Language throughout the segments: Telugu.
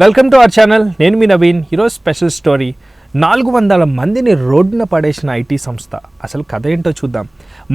వెల్కమ్ టు అవర్ ఛానల్ నేను మీ నవీన్ ఈరోజు స్పెషల్ స్టోరీ. నాలుగు వందల మందిని రోడ్డున పడేసిన ఐటీ సంస్థ. అసలు కథ ఏంటో చూద్దాం.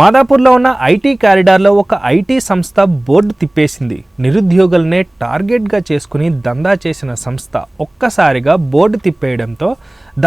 మాదాపూర్లో ఉన్న ఐటీ కారిడార్లో ఒక ఐటీ సంస్థ బోర్డు తిప్పేసింది. నిరుద్యోగులనే టార్గెట్గా చేసుకుని దందా చేసిన సంస్థ ఒక్కసారిగా బోర్డు తిప్పేయడంతో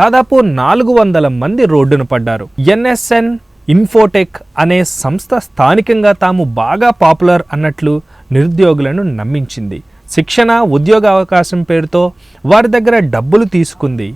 దాదాపు నాలుగు వందల మంది రోడ్డున పడ్డారు. ఎన్ఎస్ఎన్ ఇన్ఫోటెక్ అనే సంస్థ స్థానికంగా తాము బాగా పాపులర్ అన్నట్లు నిరుద్యోగులను నమ్మించింది. శిక్షణ ఉద్యోగ అవకాశం పేరుతో వారి దగ్గర డబ్బులు తీసుకుంది.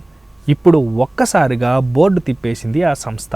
ఇప్పుడు ఒక్కసారిగా బోర్డు తిప్పేసింది ఆ సంస్థ.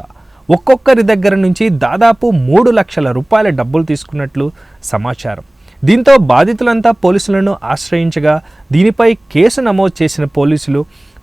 ఒక్కొక్కరి దగ్గర నుంచి దాదాపు మూడు లక్షల రూపాయల డబ్బులు తీసుకున్నట్లు సమాచారం. దీంతో బాధితులంతా పోలీసులను ఆశ్రయించగా దీనిపై కేసు నమోదు చేసిన పోలీసులు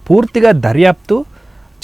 పూర్తిగా దర్యాప్తు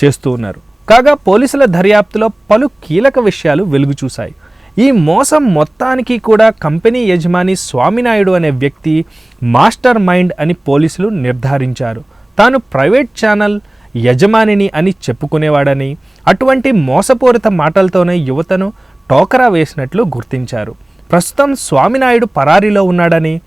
చేస్తూ ఉన్నారు. కాగా పోలీసుల దర్యాప్తులో పలు కీలక విషయాలు వెలుగు చూశాయి ఈ మోసం మొత్తానికి కూడా కంపెనీ యజమాని స్వామినాయుడు అనే వ్యక్తి మాస్టర్ మైండ్ అని పోలీసులు నిర్ధారించారు. తాను ప్రైవేట్ ఛానల్ యజమానిని అని చెప్పుకునేవాడని అటువంటి మోసపూరిత మాటలతోనే యువతను టోకరా వేసినట్లు గుర్తించారు. ప్రస్తుతం స్వామినాయుడు పరారీలో ఉన్నాడని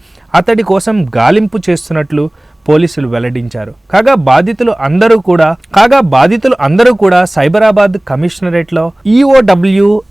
అతడి కోసం గాలింపు చేస్తున్నట్లు పోలీసులు వెల్లడించారు. కాగా బాధితులు అందరూ కూడా కాగా బాధితులు అందరూ కూడా సైబరాబాద్ కమిషనరేట్లో ఈఓడబ్ల్యూ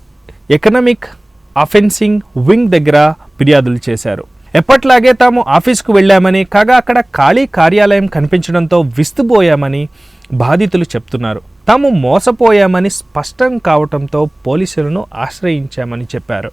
ఎకనామిక్ అఫెన్సింగ్ వింగ్ దగ్గర ఫిర్యాదులు చేశారు. ఎప్పట్లాగే తాము ఆఫీస్కు వెళ్ళామని కాగా అక్కడ ఖాళీ కార్యాలయం కనిపించడంతో విస్తుపోయామని బాధితులు చెప్తున్నారు. తాము మోసపోయామని స్పష్టం కావటంతో పోలీసులను ఆశ్రయించామని చెప్పారు.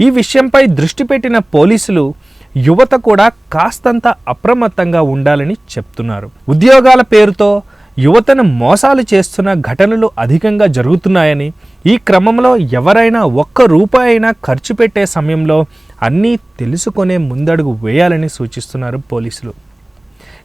ఈ విషయంపై దృష్టి పెట్టిన పోలీసులు యువత కూడా కాస్తంత అప్రమత్తంగా ఉండాలని చెప్తున్నారు. ఉద్యోగాల పేరుతో యువతను మోసాలు చేస్తున్న ఘటనలు అధికంగా జరుగుతున్నాయని ఈ క్రమంలో ఎవరైనా ఒక్క రూపాయి అయినా ఖర్చు పెట్టే సమయంలో అన్నీ తెలుసుకునే ముందడుగు వేయాలని సూచిస్తున్నారు పోలీసులు.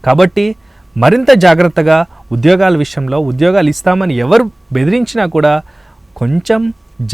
కాబట్టి మరింత జాగ్రత్తగా ఉద్యోగాల విషయంలో ఉద్యోగాలు ఇస్తామని ఎవరు బెదిరించినా కూడా కొంచెం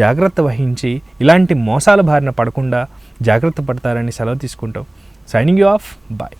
జాగ్రత్త వహించి ఇలాంటి మోసాల బారిన పడకుండా జాగ్రత్త పడతారని సెలవు తీసుకుంటాం. Signing you off. బాయ్.